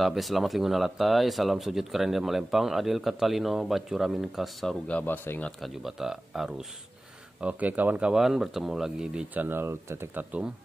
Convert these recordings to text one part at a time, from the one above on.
Tabe selamat linguna latai, salam sujud keren dan melempang, adil katalino bacuramin kasaruga bahasa ingat kajubata arus. Oke kawan-kawan, bertemu lagi di channel Tetek Tatum.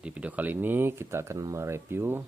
Di video kali ini kita akan mereview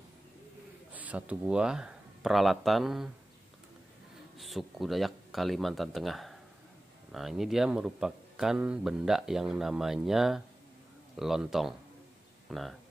satu buah peralatan suku Dayak Kalimantan Tengah. Nah ini dia merupakan benda yang namanya lontong. Nah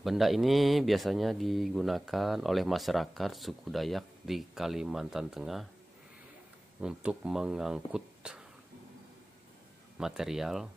Benda ini biasanya digunakan oleh masyarakat suku Dayak di Kalimantan Tengah untuk mengangkut material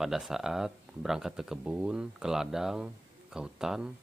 pada saat berangkat ke kebun, ke ladang, ke hutan.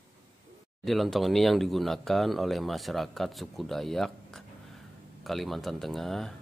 Jadi lontong ini yang digunakan oleh masyarakat suku Dayak Kalimantan Tengah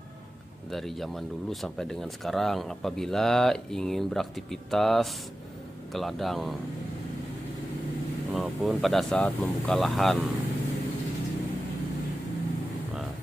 dari zaman dulu sampai dengan sekarang apabila ingin beraktivitas ke ladang maupun pada saat membuka lahan. Nah,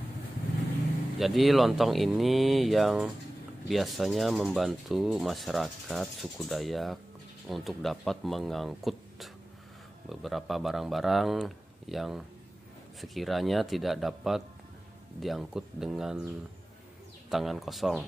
jadi lontong ini yang biasanya membantu masyarakat suku Dayak untuk dapat mengangkut beberapa barang-barang yang sekiranya tidak dapat diangkut dengan tangan kosong.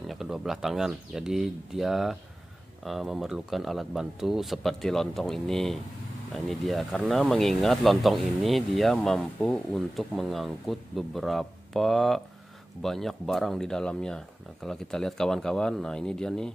Hanya kedua belah tangan. Jadi dia uh, memerlukan alat bantu seperti lontong ini Nah ini dia karena mengingat lontong ini dia mampu untuk mengangkut beberapa banyak barang di dalamnya. Nah kalau kita lihat kawan-kawan, nah ini dia nih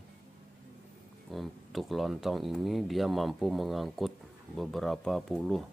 untuk lontong ini dia mampu mengangkut beberapa puluh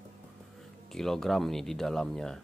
kilogram nih di dalamnya.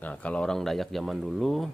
Nah kalau orang Dayak zaman dulu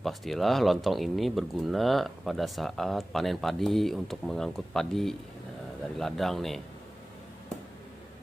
pastilah lontong ini berguna pada saat panen padi untuk mengangkut padi nah, dari ladang nih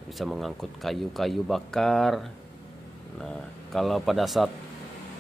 bisa mengangkut kayu-kayu bakar. Nah, kalau pada saat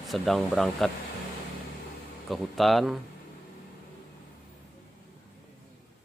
sedang berangkat ke hutan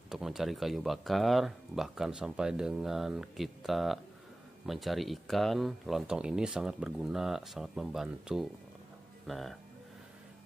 untuk mencari kayu bakar, bahkan sampai dengan kita mencari ikan, lontong ini sangat berguna, sangat membantu. Nah,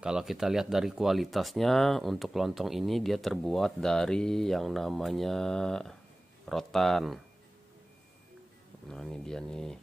kalau kita lihat dari kualitasnya, untuk lontong ini dia terbuat dari yang namanya rotan nah ini dia nih.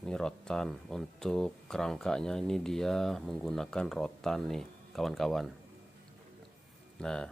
Ini rotan. Untuk kerangkanya ini dia menggunakan rotan nih kawan-kawan. Nah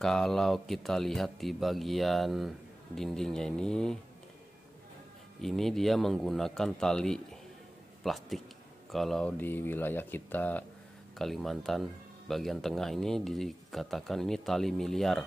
kalau kita lihat di bagian dindingnya ini ini dia menggunakan tali plastik. Kalau di wilayah kita Kalimantan bagian tengah ini dikatakan ini tali miliar.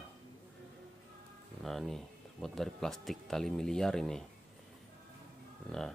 Nah nih buat dari plastik tali miliar ini. Nah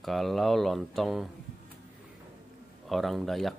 kalau lontong orang Dayak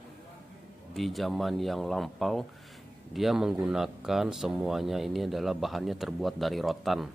di zaman yang lampau dia menggunakan semuanya ini adalah bahannya terbuat dari rotan.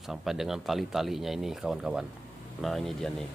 Sampai dengan tali-talinya ini kawan-kawan. Nah ini dia nih.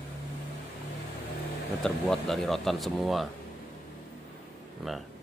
Ini terbuat dari rotan semua. Nah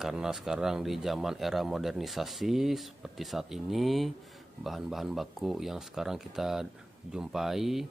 karena sekarang di zaman era modernisasi seperti saat ini bahan-bahan baku yang sekarang kita jumpai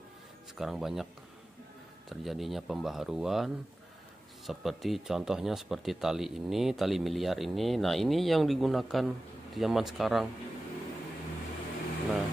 sekarang banyak terjadinya pembaharuan. Seperti contohnya seperti tali ini tali miliar ini. Nah ini yang digunakan di zaman sekarang. Nah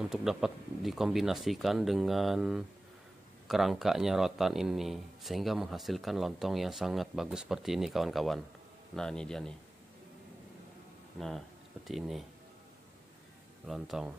untuk dapat dikombinasikan dengan kerangkanya rotan ini sehingga menghasilkan lontong yang sangat bagus seperti ini kawan-kawan. Nah ini dia nih. Nah seperti ini lontong.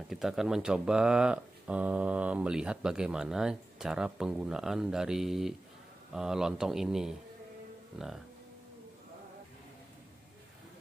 Nah kita akan mencoba uh, melihat bagaimana cara penggunaan dari uh, lontong ini. Nah.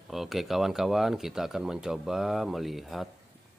Oke kawan-kawan kita akan mencoba melihat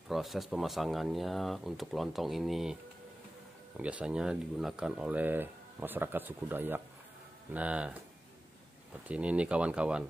proses pemasangannya untuk lontong ini biasanya digunakan oleh masyarakat suku Dayak. Nah, seperti ini nih kawan-kawan.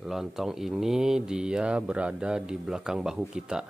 Lontong ini dia berada di belakang bahu kita.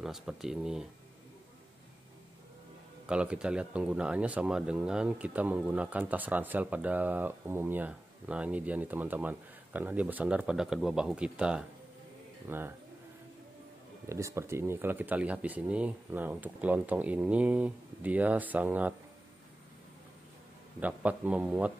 Nah, seperti ini. Kalau kita lihat penggunaannya sama dengan kita menggunakan tas ransel pada umumnya. Nah, ini dia nih teman-teman. Karena dia bersandar pada kedua bahu kita. Nah, jadi seperti ini. Kalau kita lihat di sini nah untuk kelontong ini dia sangat dapat memuat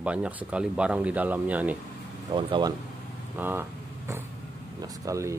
banyak sekali barang di dalamnya nih kawan-kawan. Nah banyak sekali.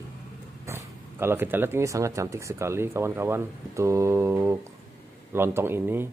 Kalau kita lihat ini sangat cantik sekali kawan-kawan untuk lontong ini.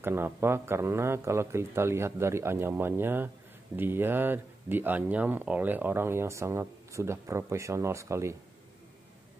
Kenapa? Karena kalau kita lihat dari anyamannya dia dianyam oleh orang yang sangat sudah profesional sekali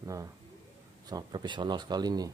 nah sangat profesional sekali nih.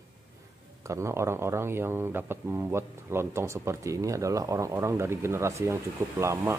Karena orang-orang yang dapat membuat lontong seperti ini adalah orang-orang dari generasi yang cukup lama.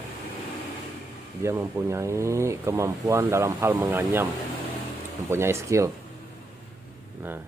Dia mempunyai kemampuan dalam hal menganyam mempunyai skill. Nah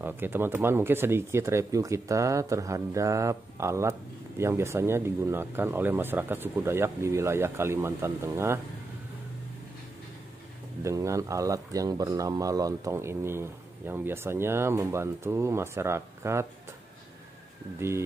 oke teman-teman mungkin sedikit review kita terhadap alat yang biasanya digunakan oleh masyarakat suku Dayak di wilayah Kalimantan Tengah dengan alat yang bernama lontong ini yang biasanya membantu masyarakat di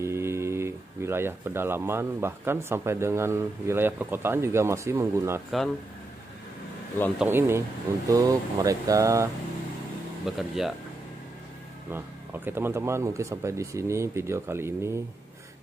wilayah pedalaman bahkan sampai dengan wilayah perkotaan juga masih menggunakan lontong ini untuk mereka bekerja. Nah, oke teman-teman, mungkin sampai di sini video kali ini.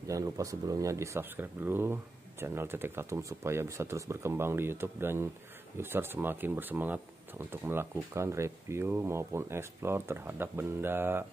Jangan lupa sebelumnya di subscribe dulu channel Cetek Tatum supaya bisa terus berkembang di YouTube dan user semakin bersemangat untuk melakukan review maupun explore terhadap benda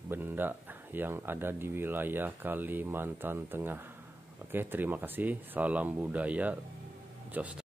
benda yang ada di wilayah Kalimantan Tengah. Oke, terima kasih. Salam budaya. Just